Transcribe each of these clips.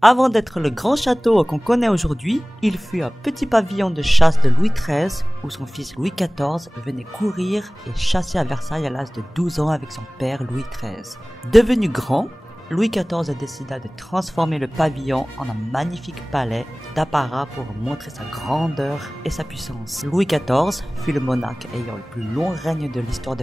Avant d'être le grand château qu'on connaît aujourd'hui, il fut un petit pavillon de chasse de Louis XIII où son fils Louis XIV venait courir et chasser à Versailles à l'âge de 12 ans avec son père Louis XIII. Devenu grand, Louis XIV décida de transformer le pavillon en un magnifique palais d'apparat pour montrer sa grandeur et sa puissance. Louis XIV fut le monarque ayant le plus long règne de l'histoire de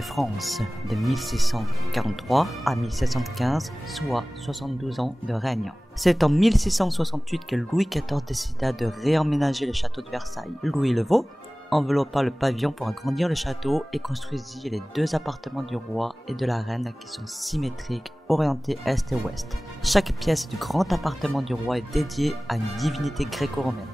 France, de 1643 à 1715, soit 72 ans de règne. C'est en 1668 que Louis XIV décida de réemménager le château de Versailles. Louis le Vau enveloppa le pavillon pour agrandir le château et construisit les deux appartements du roi et de la reine qui sont symétriques, orientés est et ouest. Chaque pièce du grand appartement du roi est dédiée à une divinité gréco-romaine.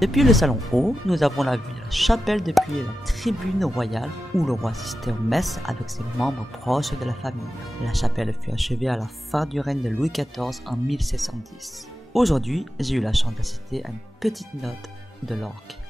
Depuis le salon haut, nous avons la vue de la chapelle depuis la tribune royale où le roi assistait aux messes avec ses membres proches de la famille. La chapelle fut achevée à la fin du règne de Louis XIV en 1610. Aujourd'hui, j'ai eu la chance d'assister à une petite note de l'orgue.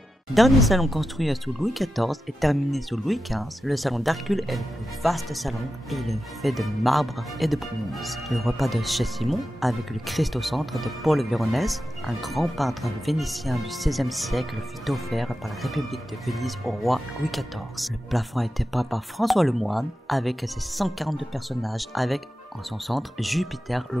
Dernier salon construit sous Louis XIV et terminé sous Louis XV, le salon d'Hercule est le plus vaste salon et il est fait de marbre et de bronze. Le repas de chez Simon, avec le Christ au centre de Paul Véronèse, un grand peintre vénitien du XVIe siècle, fut offert par la République de Venise au roi Louis XIV. Le plafond a été peint par François Lemoine avec ses 142 personnages avec en son centre, Jupiter, le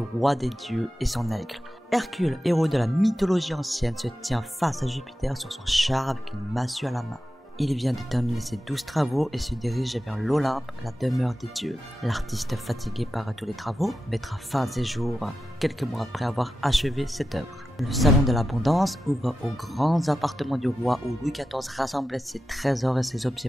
roi des dieux, et son aigle. Hercule, héros de la mythologie ancienne, se tient face à Jupiter sur son char avec une massue à la main. Il vient de terminer ses douze travaux et se dirige vers l'Olympe, la demeure des dieux. L'artiste, fatigué par tous les travaux, mettra fin à ses jours quelques mois après avoir achevé cette œuvre. Le salon de l'abondance ouvre aux grands appartements du roi où Louis XIV rassemblait ses trésors et ses objets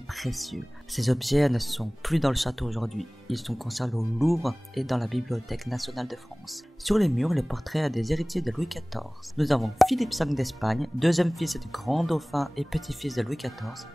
précieux. Ces objets ne sont plus dans le château aujourd'hui. Ils sont conservés au Louvre et dans la Bibliothèque nationale de France. Sur les murs, les portraits des héritiers de Louis XIV. Nous avons Philippe V d'Espagne, deuxième fils du grand dauphin et petit-fils de Louis XIV.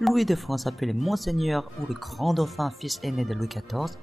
Louis de France appelé Monseigneur ou le grand dauphin, fils aîné de Louis XIV.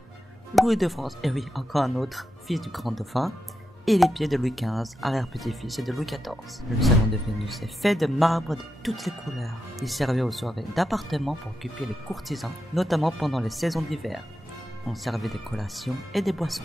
Louis de France, et oui, encore un autre, fils du grand dauphin et les pieds de Louis XV, arrière-petit-fils de Louis XIV. Le salon de Vénus est fait de marbre de toutes les couleurs. Il servait aux soirées d'appartements pour occuper les courtisans, notamment pendant les saisons d'hiver. On servait des collations et des boissons.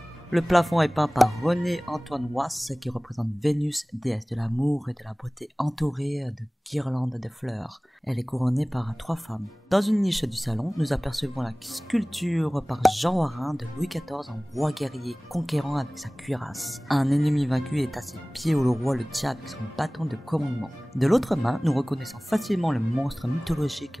Le plafond est peint par René Antoine Wass qui représente Vénus, déesse de l'amour et de la beauté entourée de guirlandes de fleurs. Elle est couronnée par trois femmes. Dans une niche du salon, nous apercevons la sculpture par Jean Warin de Louis XIV en roi guerrier conquérant avec sa cuirasse. Un ennemi vaincu est à ses pieds où le roi le tient avec son bâton de commandement. De l'autre main, nous reconnaissons facilement le monstre mythologique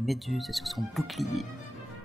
Méduse sur son bouclier.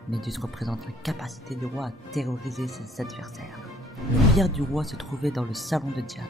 Méduse représente la capacité du roi à terroriser ses adversaires. Le billard du roi se trouvait dans le salon de Diane.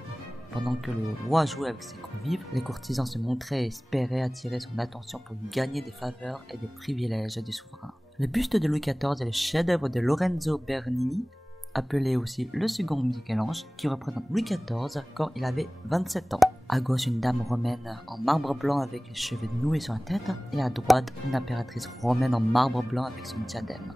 Pendant que le roi jouait avec ses convives, les courtisans se montraient et espéraient attirer son attention pour gagner des faveurs et des privilèges du souverain. Le buste de Louis XIV est le chef-d'œuvre de Lorenzo Bernini, appelé aussi le second Michel-Ange, qui représente Louis XIV quand il avait 27 ans. À gauche, une dame romaine en marbre blanc avec les cheveux noués sur la tête, et à droite, une impératrice romaine en marbre blanc avec son diadème.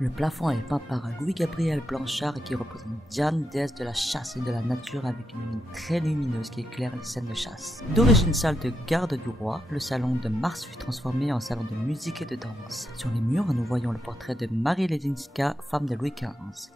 Le plafond est peint par Louis-Gabriel Blanchard qui représente Diane, déesse de la chasse et de la nature avec une ligne très lumineuse qui éclaire les scènes de chasse. D'origine salle de garde du roi, le salon de Mars fut transformé en salon de musique et de danse. Sur les murs, nous voyons le portrait de Marie Ledinska, femme de Louis XV.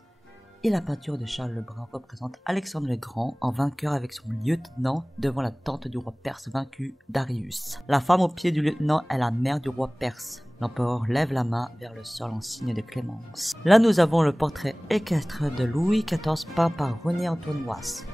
Et la peinture de Charles Lebrun représente Alexandre le Grand en vainqueur avec son lieutenant devant la tente du roi perse vaincu, Darius. La femme au pied du lieutenant est la mère du roi perse. L'empereur lève la main vers le sol en signe de clémence. Là, nous avons le portrait équestre de Louis XIV peint par René Antoine Wass.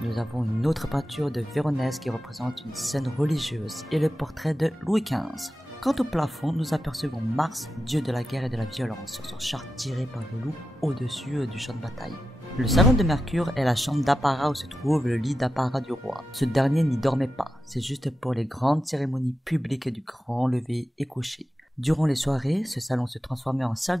Nous avons une autre peinture de Véronèse qui représente une scène religieuse et le portrait de Louis XV. Quant au plafond, nous apercevons Mars, dieu de la guerre et de la violence, sur son char tiré par le loup au-dessus du champ de bataille. Le salon de Mercure est la chambre d'apparat où se trouve le lit d'apparat du roi. Ce dernier n'y dormait pas, c'est juste pour les grandes cérémonies publiques du grand lever et coucher. Durant les soirées, ce salon se transformait en salle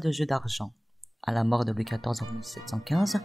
de jeu d'argent. À la mort de Louis XIV en 1715,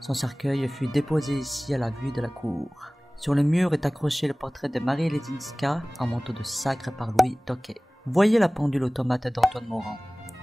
son cercueil fut déposé ici à la vue de la cour. Sur le mur est accroché le portrait de Marie Ledinska en manteau de sacre par Louis Toquet. Voyez la pendule automate d'Antoine Morand.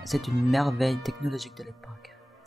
C'est une merveille technologique de l'époque.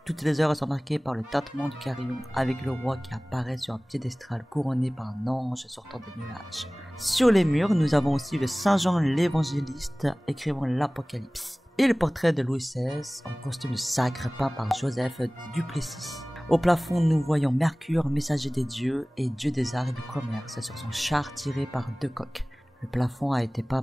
Toutes les heures sont marquées par le tâtement du carillon avec le roi qui apparaît sur un piédestal couronné par un ange sortant des nuages. Sur les murs, nous avons aussi le Saint Jean l'évangéliste écrivant l'Apocalypse. et le portrait de Louis XVI en costume sacre peint par Joseph Duplessis. Au plafond, nous voyons Mercure, messager des dieux et dieu des arts et du commerce sur son char tiré par deux coqs. Le plafond a été peint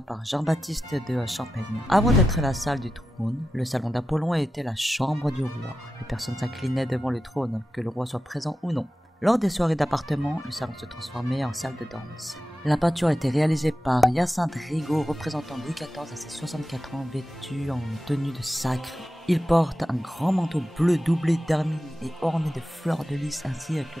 par Jean-Baptiste de Champagne. Avant d'être la salle du trône, le salon d'Apollon était la chambre du roi. Les personnes s'inclinaient devant le trône, que le roi soit présent ou non. Lors des soirées d'appartement, le salon se transformait en salle de danse. La peinture a été réalisée par Hyacinthe Rigaud, représentant Louis XIV à ses 64 ans, vêtu en tenue de sacre il porte un grand manteau bleu doublé d'hermine et orné de fleurs de lys ainsi que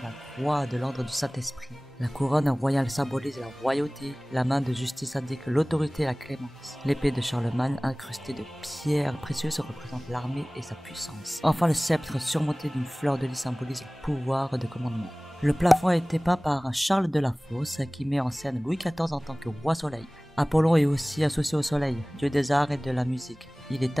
la croix de l'ordre du Saint-Esprit. La couronne royale symbolise la royauté, la main de justice indique l'autorité et la clémence. L'épée de Charlemagne incrustée de pierres précieuses représente l'armée et sa puissance. Enfin le sceptre surmonté d'une fleur de lys symbolise le pouvoir de commandement. Le plafond été peint par Charles de la Fosse qui met en scène Louis XIV en tant que roi soleil. Apollon est aussi associé au soleil, dieu des arts et de la musique. Il est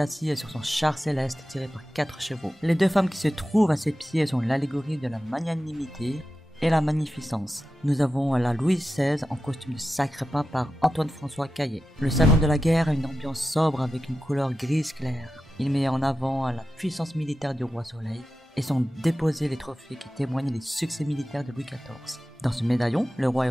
assis sur son char céleste tiré par quatre chevaux. Les deux femmes qui se trouvent à ses pieds sont l'allégorie de la magnanimité et la magnificence. Nous avons la Louise XVI en costume de sacre peint par Antoine-François Caillet. Le salon de la guerre a une ambiance sobre avec une couleur grise claire. Il met en avant la puissance militaire du roi Soleil et sont déposés les trophées qui témoignent des succès militaires de Louis XIV. Dans ce médaillon, le roi est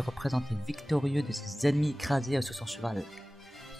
représenté victorieux de ses ennemis écrasés sous son cheval.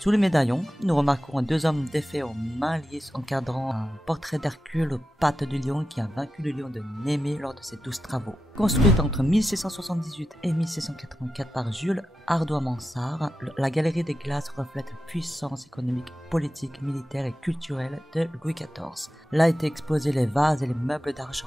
Sous le médaillon, nous remarquons deux hommes défaits aux mains liées encadrant un portrait d'Hercule aux pattes du lion qui a vaincu le lion de Némée lors de ses douze travaux. Construite entre 1678 et 1684 par Jules Ardois-Mansart, la galerie des glaces reflète la puissance économique, politique, militaire et culturelle de Louis XIV. Là étaient exposés les vases et les meubles d'argent.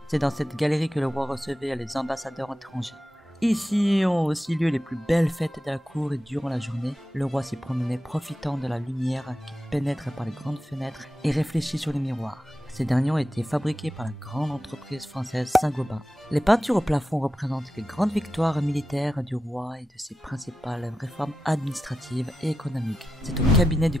C'est dans cette galerie que le roi recevait les ambassadeurs étrangers. Ici ont aussi lieu les plus belles fêtes de la cour et durant la journée, le roi s'y promenait profitant de la lumière qui pénètre par les grandes fenêtres et réfléchit sur les miroirs. Ces derniers ont été fabriqués par la grande entreprise française Saint-Gobain. Les peintures au plafond représentent les grandes victoires militaires du roi et de ses principales réformes administratives et économiques. C'est au cabinet du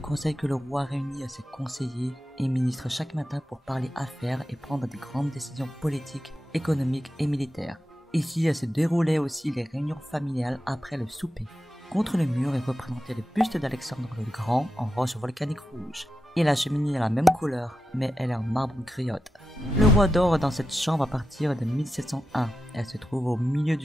conseil que le roi réunit ses conseillers et ministres chaque matin pour parler affaires et prendre des grandes décisions politiques, économiques et militaires. Ici se déroulaient aussi les réunions familiales après le souper. Contre le mur est représenté le buste d'Alexandre le Grand en roche volcanique rouge. Et la cheminée est la même couleur, mais elle est en marbre griotte. Le roi dort dans cette chambre à partir de 1701. Elle se trouve au milieu du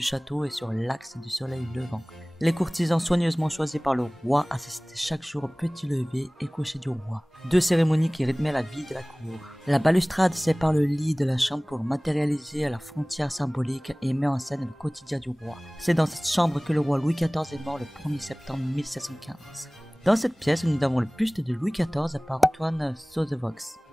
château et sur l'axe du soleil levant. Les courtisans soigneusement choisis par le roi assistaient chaque jour au petit lever et coucher du roi. Deux cérémonies qui rythmaient la vie de la cour. La balustrade sépare le lit de la chambre pour matérialiser la frontière symbolique et met en scène le quotidien du roi. C'est dans cette chambre que le roi Louis XIV est mort le 1er septembre 1715. Dans cette pièce, nous avons le buste de Louis XIV par Antoine Sauzevox,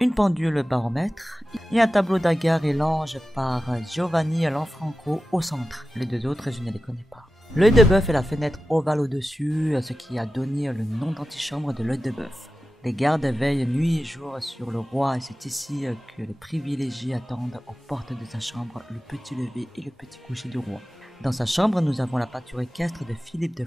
une pendule baromètre et un tableau d'Agar et l'ange par Giovanni Lanfranco au centre. Les deux autres, je ne les connais pas. L'œil de bœuf est la fenêtre ovale au-dessus, ce qui a donné le nom d'antichambre de l'œil de bœuf. Les gardes veillent nuit et jour sur le roi et c'est ici que les privilégiés attendent aux portes de sa chambre le petit lever et le petit coucher du roi. Dans sa chambre, nous avons la peinture équestre de Philippe de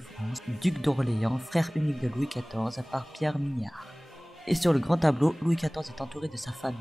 France, duc d'Orléans, frère unique de Louis XIV, par Pierre Mignard. Et sur le grand tableau, Louis XIV est entouré de sa famille.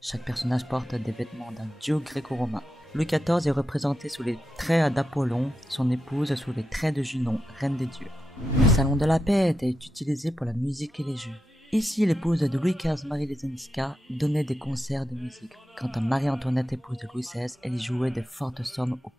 Chaque personnage porte des vêtements d'un dieu gréco-romain. Louis XIV est représenté sous les traits d'Apollon, son épouse sous les traits de Junon, reine des dieux. Le salon de la paix était utilisé pour la musique et les jeux. Ici, l'épouse de Louis XV, Marie Lesinska, donnait des concerts de musique. Quant à Marie-Antoinette, épouse de Louis XVI, elle y jouait de fortes sommes au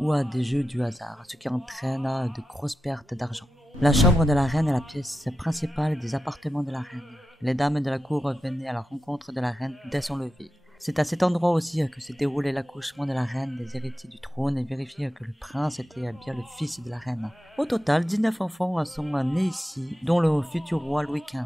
ou à des jeux du hasard, ce qui entraîne de grosses pertes d'argent. La chambre de la reine est la pièce principale des appartements de la reine. Les dames de la cour venaient à la rencontre de la reine dès son lever. C'est à cet endroit aussi que se déroulait l'accouchement de la reine des héritiers du trône et vérifier que le prince était bien le fils de la reine. Au total, 19 enfants sont nés ici, dont le futur roi Louis XV.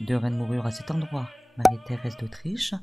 Deux reines moururent à cet endroit, Marie-Thérèse d'Autriche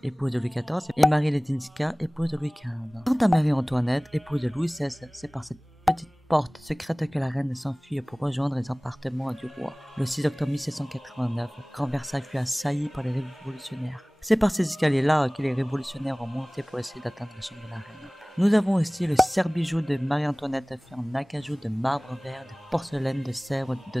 épouse de Louis XIV, et Marie Ledinska, épouse de Louis XV. Quant à Marie-Antoinette, épouse de Louis XVI, c'est par cette petite porte secrète que la reine s'enfuit pour rejoindre les appartements du roi. Le 6 octobre 1789, Grand Versailles fut assailli par les révolutionnaires. C'est par ces escaliers-là que les révolutionnaires ont monté pour essayer d'atteindre la chambre de la reine. Nous avons aussi le cerbijou de Marie-Antoinette fait en acajou de marbre vert, de porcelaine, de sèvres, de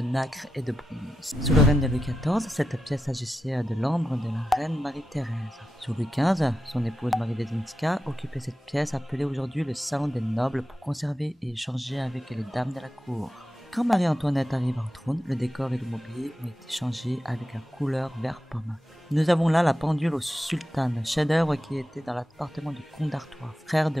nacre et de bronze. Sous le règne de Louis XIV, cette pièce agissait de l'ombre de la reine Marie-Thérèse. Sous Louis XV, son épouse Marie Lesinska occupait cette pièce appelée aujourd'hui le salon des nobles pour conserver et échanger avec les dames de la cour. Quand Marie-Antoinette arrive au trône, le décor et le mobilier ont été changés avec la couleur vert pomme. Nous avons là la pendule au sultan, chef-d'œuvre qui était dans l'appartement du comte d'Artois, frère de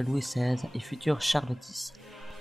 Louis XVI et futur Charles X.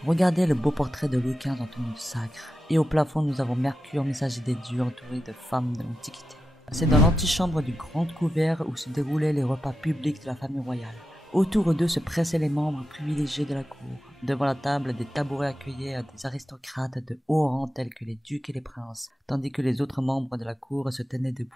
Regardez le beau portrait de Louis XV en tenue sacre. Et au plafond, nous avons Mercure, messager des dieux, entouré de femmes de l'Antiquité. C'est dans l'antichambre du grand couvert où se déroulaient les repas publics de la famille royale. Autour d'eux se pressaient les membres privilégiés de la cour. Devant la table, des tabourets accueillaient des aristocrates de haut rang tels que les ducs et les princes, tandis que les autres membres de la cour se tenaient debout.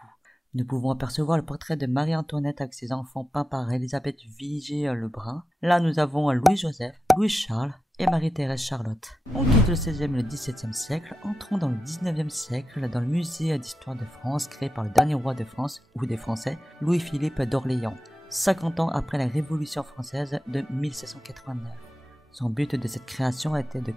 Nous pouvons apercevoir le portrait de Marie-Antoinette avec ses enfants peints par Elisabeth Vigée-Lebrun. Là, nous avons Louis-Joseph, Louis-Charles, et Marie-Thérèse Charlotte. On quitte le 16e et le 17e siècle, entrons dans le 19e siècle dans le musée d'histoire de France créé par le dernier roi de France, ou des Français, Louis-Philippe d'Orléans, 50 ans après la Révolution française de 1789. Son but de cette création était de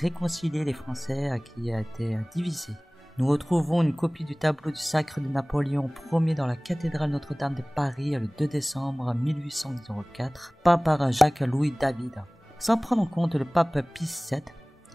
réconcilier les Français qui étaient divisés. Nous retrouvons une copie du tableau du sacre de Napoléon Ier dans la cathédrale Notre-Dame de Paris le 2 décembre 1804, peint par Jacques-Louis David. Sans prendre en compte le pape Pie VII,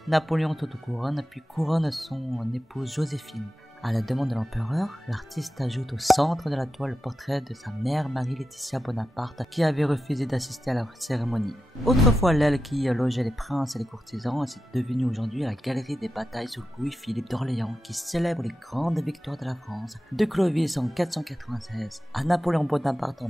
Napoléon couronne puis couronne son épouse Joséphine. À la demande de l'empereur, l'artiste ajoute au centre de la toile le portrait de sa mère Marie-Laetitia Bonaparte qui avait refusé d'assister à la cérémonie. Autrefois l'aile qui logeait les princes et les courtisans, c'est devenu aujourd'hui la galerie des batailles sous Louis-Philippe d'Orléans qui célèbre les grandes victoires de la France, de Clovis en 496 à Napoléon Bonaparte en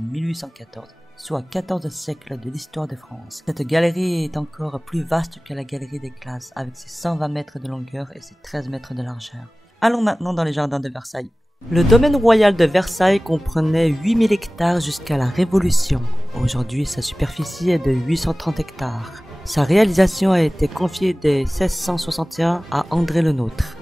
1814 soit 14 siècles de l'histoire de France. Cette galerie est encore plus vaste que la galerie des classes, avec ses 120 mètres de longueur et ses 13 mètres de largeur. Allons maintenant dans les jardins de Versailles. Le domaine royal de Versailles comprenait 8000 hectares jusqu'à la Révolution. Aujourd'hui, sa superficie est de 830 hectares. Sa réalisation a été confiée dès 1661 à André Le Nôtre,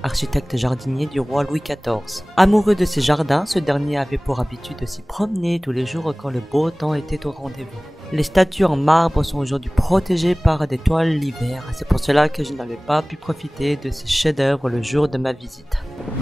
architecte jardinier du roi Louis XIV. Amoureux de ses jardins, ce dernier avait pour habitude de s'y promener tous les jours quand le beau temps était au rendez-vous. Les statues en marbre sont aujourd'hui protégées par des toiles l'hiver. C'est pour cela que je n'avais pas pu profiter de ces chefs-d'œuvre le jour de ma visite.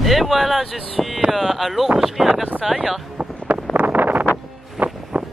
Et voilà, je suis euh, à l'orangerie à Versailles.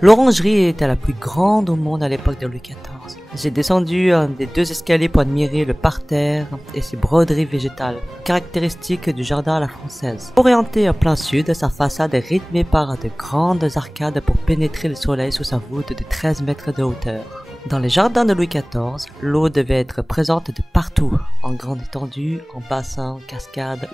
L'orangerie était la plus grande au monde à l'époque de Louis XIV. J'ai descendu un des deux escaliers pour admirer le parterre et ses broderies végétales, caractéristiques du jardin à la française. Orienté en plein sud, sa façade est rythmée par de grandes arcades pour pénétrer le soleil sous sa voûte de 13 mètres de hauteur. Dans les jardins de Louis XIV, l'eau devait être présente de partout, en grande étendue, en bassin, cascade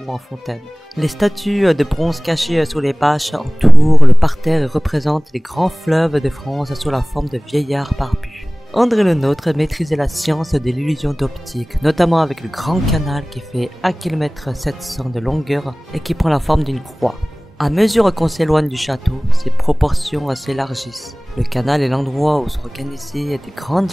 ou en fontaine. Les statues de bronze cachées sous les bâches entourent le parterre et représentent les grands fleuves de France sous la forme de vieillards barbus. André Le Nôtre maîtrisait la science de l'illusion d'optique, notamment avec le grand canal qui fait 1 km 700 de longueur et qui prend la forme d'une croix. À mesure qu'on s'éloigne du château, ses proportions s'élargissent. Le canal est l'endroit où s'organisaient des grandes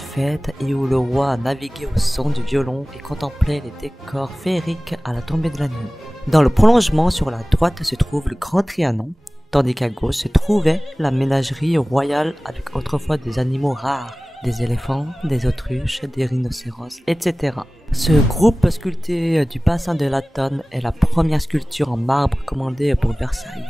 fêtes et où le roi naviguait au son du violon et contemplait les décors féeriques à la tombée de la nuit. Dans le prolongement sur la droite se trouve le Grand Trianon, tandis qu'à gauche se trouvait la ménagerie royale avec autrefois des animaux rares des éléphants, des autruches, des rhinocéros, etc. Ce groupe sculpté du bassin de Latone est la première sculpture en marbre commandée pour Versailles.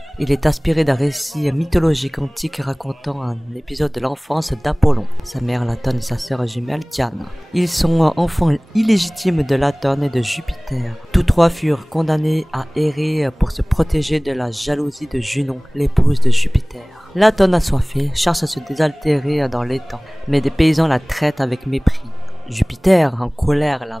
Il est inspiré d'un récit mythologique antique racontant un épisode de l'enfance d'Apollon, sa mère Latone et sa sœur jumelle Diane. Ils sont enfants illégitimes de Latone et de Jupiter. Tous trois furent condamnés à errer pour se protéger de la jalousie de Junon, l'épouse de Jupiter. Latone assoiffée cherche à se désaltérer dans l'étang, mais des paysans la traitent avec mépris. Jupiter, en colère, la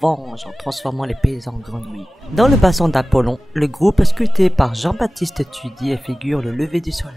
venge en transformant les paysans en grenouilles. Dans le bassin d'Apollon, le groupe sculpté par Jean-Baptiste Tudy figure le lever du soleil.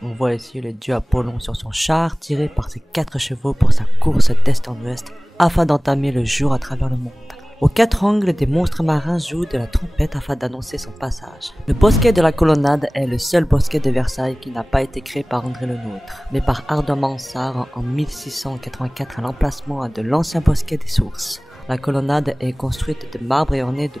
On voit ici le dieu Apollon sur son char tiré par ses quatre chevaux pour sa course d'est en ouest afin d'entamer le jour à travers le monde. Aux quatre angles, des monstres marins jouent de la trompette afin d'annoncer son passage. Le bosquet de la colonnade est le seul bosquet de Versailles qui n'a pas été créé par André le Nôtre, mais par Arnaud Mansart en 1684 à l'emplacement de l'ancien bosquet des sources. La colonnade est construite de marbre et ornée de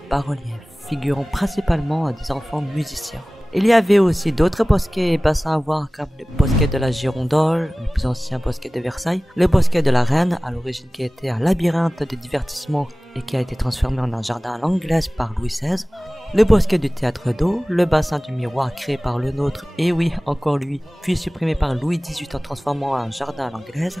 bas-reliefs, figurant principalement des enfants musiciens. Il y avait aussi d'autres bosquets et bassins à voir comme le bosquet de la Girondole, le plus ancien bosquet de Versailles, le bosquet de la Reine, à l'origine qui était un labyrinthe de divertissement et qui a été transformé en un jardin à l'anglaise par Louis XVI, le bosquet du théâtre d'eau, le bassin du miroir créé par le nôtre, et oui, encore lui, puis supprimé par Louis XVIII en transformant un jardin à l'anglaise,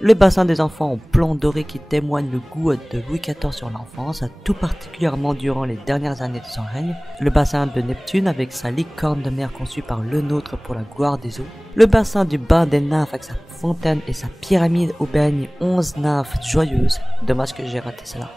le bassin des enfants en plomb doré qui témoigne le goût de Louis XIV sur l'enfance, tout particulièrement durant les dernières années de son règne, le bassin de Neptune avec sa licorne de mer conçue par le nôtre pour la gloire des eaux, le bassin du bain des nymphes avec sa fontaine et sa pyramide où baignent onze nymphes joyeuses, dommage que j'ai raté cela,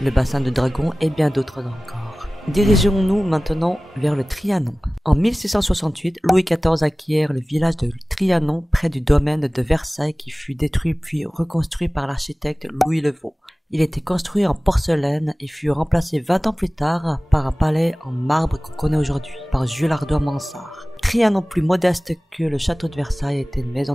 le bassin de dragon et bien d'autres encore. Dirigeons-nous maintenant vers le Trianon. En 1668, Louis XIV acquiert le village de Trianon près du domaine de Versailles qui fut détruit puis reconstruit par l'architecte Louis Levaux. Il était construit en porcelaine et fut remplacé 20 ans plus tard par un palais en marbre qu'on connaît aujourd'hui, par Jules Ardois Mansart. Trianon plus modeste que le château de Versailles était une maison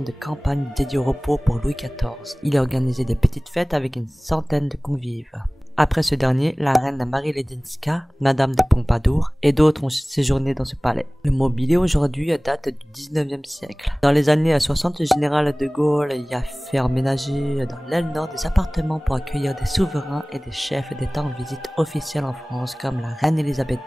de campagne dédiée au repos pour Louis XIV. Il organisait des petites fêtes avec une centaine de convives. Après ce dernier, la reine Marie Ledinska, Madame de Pompadour, et d'autres ont séjourné dans ce palais. Le mobilier aujourd'hui date du 19e siècle. Dans les années 60, le général de Gaulle y a fait emménager dans l'aile nord des appartements pour accueillir des souverains et des chefs d'État en visite officielle en France comme la reine Elisabeth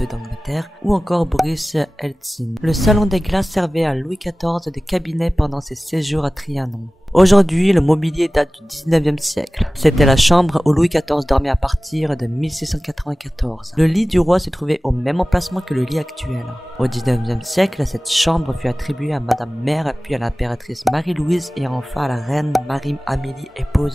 II d'Angleterre ou encore Boris Eltsine. Le salon des glaces servait à Louis XIV de cabinet pendant ses séjours à Trianon. Aujourd'hui, le mobilier date du 19e siècle. C'était la chambre où Louis XIV dormait à partir de 1694. Le lit du roi se trouvait au même emplacement que le lit actuel. Au 19e siècle, cette chambre fut attribuée à Madame Mère puis à l'impératrice Marie-Louise et enfin à la reine Marie-Amélie, épouse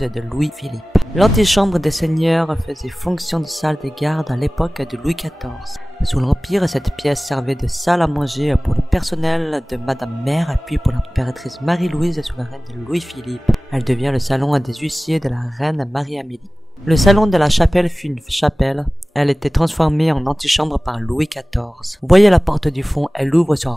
de Louis-Philippe. L'antichambre des seigneurs faisait fonction de salle des gardes à l'époque de Louis XIV. Sous l'Empire, cette pièce servait de salle à manger pour le personnel de Madame Mère, puis pour l'impératrice Marie-Louise sous la reine Louis-Philippe. Elle devient le salon des huissiers de la reine Marie-Amélie. Le salon de la chapelle fut une chapelle. Elle était transformée en antichambre par Louis XIV. Voyez la porte du fond, elle ouvre sur un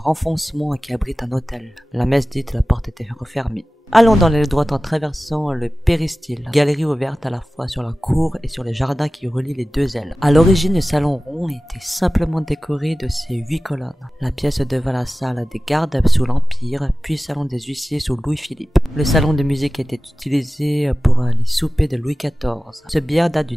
renfoncement qui abrite un hôtel. La messe dite, la porte était refermée. Allons dans l'aile droite en traversant le péristyle, galerie ouverte à la fois sur la cour et sur les jardins qui relient les deux ailes. À l'origine, le salon rond était simplement décoré de ces huit colonnes. La pièce devint la salle des gardes sous l'Empire, puis salon des huissiers sous Louis-Philippe. Le salon de musique était utilisé pour les soupers de Louis XIV. Ce bière date du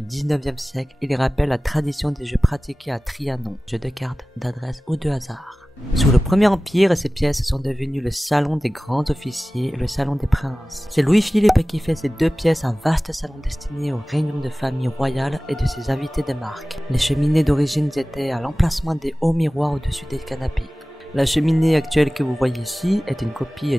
19e siècle. Il rappelle la tradition des jeux pratiqués à Trianon, jeux de cartes, d'adresse ou de hasard. Sous le Premier Empire, ces pièces sont devenues le salon des grands officiers et le salon des princes. C'est Louis-Philippe qui fait ces deux pièces un vaste salon destiné aux réunions de famille royale et de ses invités de marque. Les cheminées d'origine étaient à l'emplacement des hauts miroirs au-dessus des canapés. La cheminée actuelle que vous voyez ici est une copie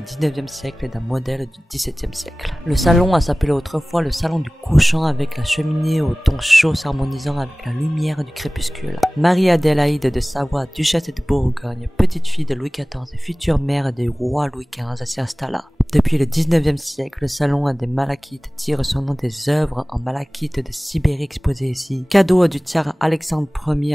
19e siècle d'un modèle du 17e siècle. Le salon a s'appelé autrefois le salon du couchant avec la cheminée au ton chaud s'harmonisant avec la lumière du crépuscule. Marie-Adélaïde de Savoie, duchesse de Bourgogne, petite fille de Louis XIV et future mère des rois Louis XV s'y installa. Depuis le 19e siècle, le salon des malachites tire son nom des œuvres en malachite de Sibérie exposées ici, cadeau du tsar Alexandre Ier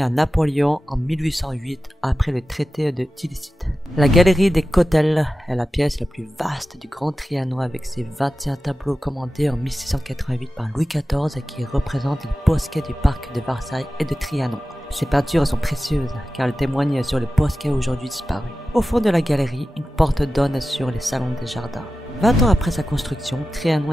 à Napoléon en 1808 après le traité de Tilsit. La galerie des Cotels est la pièce la plus vaste du Grand Trianon avec ses 21 tableaux commandés en 1688 par Louis XIV qui représentent les bosquets du parc de Versailles et de Trianon. Ces peintures sont précieuses car elles témoignent sur le bosquet aujourd'hui disparu. Au fond de la galerie, une porte donne sur les salons des jardins. Vingt ans après sa construction, Trianon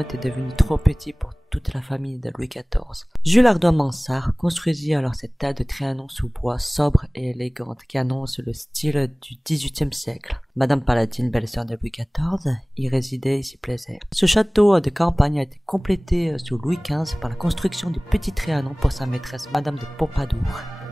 était devenu trop petit pour toute la famille de Louis XIV. Jules Ardois Mansart construisit alors cette table de Trianon sous bois sobre et élégante qui annonce le style du XVIIIe siècle. Madame Palatine, belle-sœur de Louis XIV, y résidait et s'y plaisait. Ce château de campagne a été complété sous Louis XV par la construction du petit Trianon pour sa maîtresse Madame de Pompadour.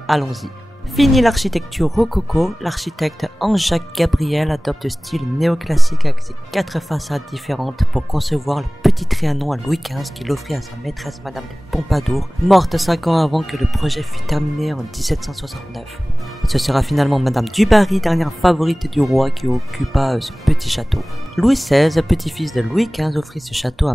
Allons-y. Fini l'architecture rococo, l'architecte Anne-Jacques Gabriel adopte le style néoclassique avec ses quatre façades différentes pour concevoir le petit Trianon à Louis XV qu'il offrit à sa maîtresse Madame de Pompadour, morte cinq ans avant que le projet fût terminé en 1769. Ce sera finalement Madame Dubarry, dernière favorite du roi, qui occupa ce petit château. Louis XVI, petit-fils de Louis XV, offrit ce château à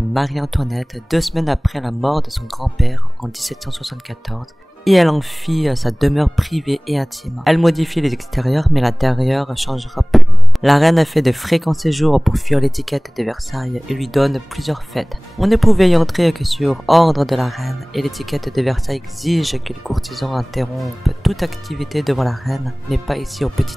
Marie-Antoinette deux semaines après la mort de son grand-père en 1774 et elle en fit sa demeure privée et intime. Elle modifie les extérieurs, mais l'intérieur changera plus. La reine fait de fréquents séjours pour fuir l'étiquette de Versailles et lui donne plusieurs fêtes. On ne pouvait y entrer que sur ordre de la reine et l'étiquette de Versailles exige que les courtisans interrompent toute activité devant la reine, mais pas ici au Petit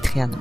Trianon.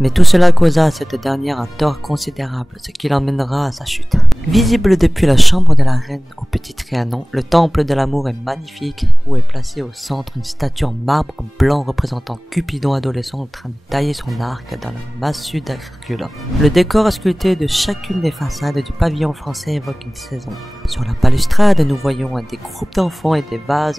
Mais tout cela causa à cette dernière un tort considérable, ce qui l'emmènera à sa chute. Visible depuis la chambre de la reine au Petit Trianon, le temple de l'amour est magnifique, où est placée au centre une statue en marbre blanc représentant Cupidon adolescent en train de tailler son arc dans la massue d'Hercule. Le décor sculpté de chacune des façades du pavillon français évoque une saison. Sur la balustrade, nous voyons des groupes d'enfants et des vases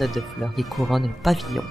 de fleurs qui couronnent le pavillon.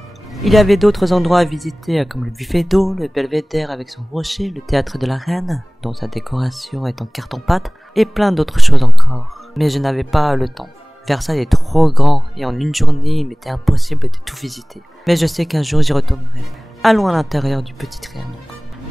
Il y avait d'autres endroits à visiter comme le buffet d'eau, le belvédère avec son rocher, le théâtre de la reine, dont sa décoration est en carton-pâte, et plein d'autres choses encore. Mais je n'avais pas le temps. Versailles est trop grand et en une journée il m'était impossible de tout visiter. Mais je sais qu'un jour j'y retournerai. Allons à l'intérieur du petit triangle.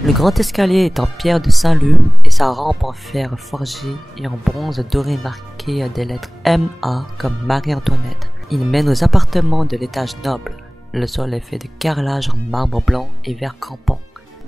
Le grand escalier est en pierre de Saint-Leu et sa rampe en fer forgé et en bronze doré marqué des lettres M.A. comme Marie-Antoinette. Il mène aux appartements de l'étage noble. Le sol est fait de carrelage en marbre blanc et vert crampant.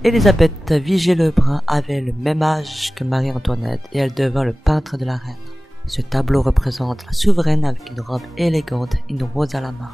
Elisabeth Vigée-Lebrun avait le même âge que Marie-Antoinette et elle devint le peintre de la reine. Ce tableau représente la souveraine avec une robe élégante et une rose à la main.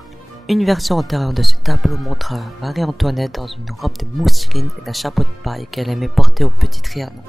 Une version antérieure de ce tableau montre Marie-Antoinette dans une robe de mousseline et un chapeau de paille qu'elle aimait porter au petit Trianon.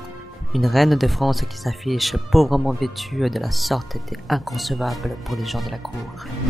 Une reine de France qui s'affiche pauvrement vêtue de la sorte était inconcevable pour les gens de la cour.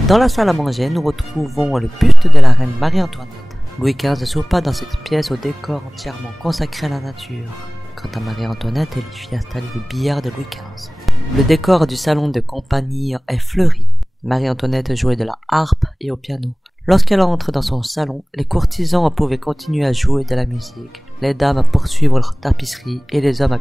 Dans la salle à manger, nous retrouvons le buste de la reine Marie-Antoinette. Louis XV soupa dans cette pièce au décor entièrement consacré à la nature. Quant à Marie-Antoinette, elle y fit installer le billard de Louis XV. Le décor du salon de compagnie est fleuri. Marie-Antoinette jouait de la harpe et au piano. Lorsqu'elle entre dans son salon, les courtisans pouvaient continuer à jouer de la musique, les dames à poursuivre leur tapisserie et les hommes à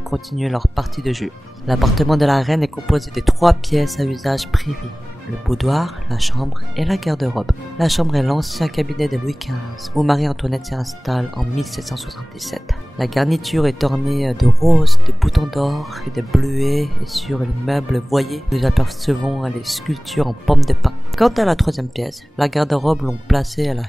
continuer leur partie de jeu. L'appartement de la reine est composé de trois pièces à usage privé le boudoir, la chambre et la garde-robe. La chambre est l'ancien cabinet de Louis XV, où Marie-Antoinette s'installe en 1777. La garniture est ornée de roses, de boutons d'or et de bleuets, et sur les meubles voyés, nous apercevons les sculptures en pommes de pin. Quant à la troisième pièce, la garde-robe l'ont placée à la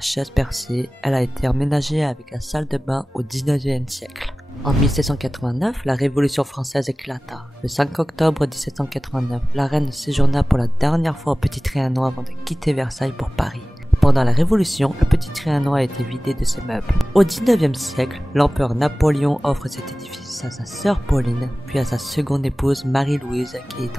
chaise percée. Elle a été aménagée avec la salle de bain au 19e siècle. En 1789, la Révolution française éclata. Le 5 octobre 1789, la reine séjourna pour la dernière fois au Petit Trianon avant de quitter Versailles pour Paris. Pendant la Révolution, le Petit Trianon a été vidé de ses meubles. Au 19e siècle, l'empereur Napoléon offre cet édifice à sa sœur Pauline, puis à sa seconde épouse Marie-Louise, qui est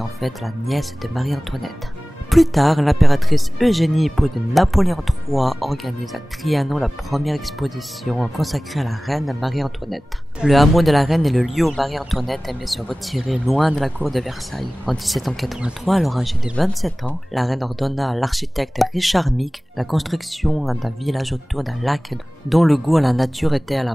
en fait la nièce de Marie-Antoinette. Plus tard, l'impératrice Eugénie, épouse de Napoléon III, organise à Trianon la première exposition consacrée à la reine Marie-Antoinette. Le hameau de la reine est le lieu où Marie-Antoinette aimait se retirer loin de la cour de Versailles. En 1783, alors âgée de 27 ans, la reine ordonna à l'architecte Richard Mick la construction d'un village autour d'un lac dont le goût à la nature était à la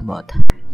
mode.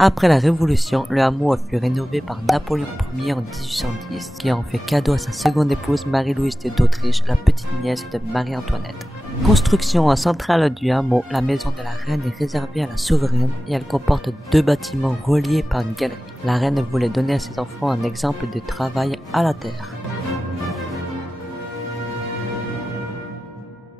Après la Révolution, le hameau fut rénové par Napoléon Ier en 1810, qui en fait cadeau à sa seconde épouse Marie-Louise d'Autriche, la petite nièce de Marie-Antoinette. Construction centrale du hameau, la maison de la reine est réservée à la souveraine et elle comporte deux bâtiments reliés par une galerie. La reine voulait donner à ses enfants un exemple de travail à la terre.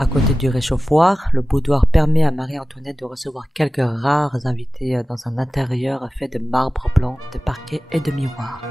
À côté du réchauffoir, le boudoir permet à Marie-Antoinette de recevoir quelques rares invités dans un intérieur fait de marbre blanc, de parquet et de miroirs.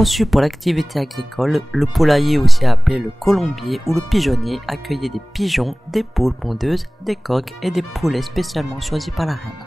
Conçu pour l'activité agricole, le poulailler aussi appelé le colombier ou le pigeonnier accueillait des pigeons, des poules pondeuses, des coqs et des poulets spécialement choisis par la reine.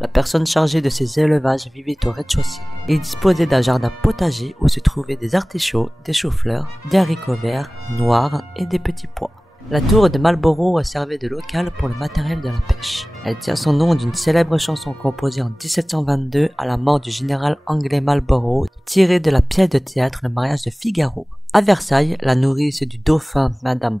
La personne chargée de ces élevages vivait au rez-de-chaussée. Il disposait d'un jardin potager où se trouvaient des artichauts, des choux-fleurs, des haricots verts, noirs et des petits pois. La tour de Marlborough servait de local pour le matériel de la pêche. Elle tient son nom d'une célèbre chanson composée en 1722 à la mort du général anglais Marlborough, tirée de la pièce de théâtre Le mariage de Figaro. À Versailles, la nourrice du dauphin, Madame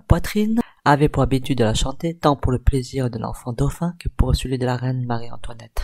Poitrine, avait pour habitude de la chanter tant pour le plaisir de l'enfant dauphin que pour celui de la reine Marie-Antoinette.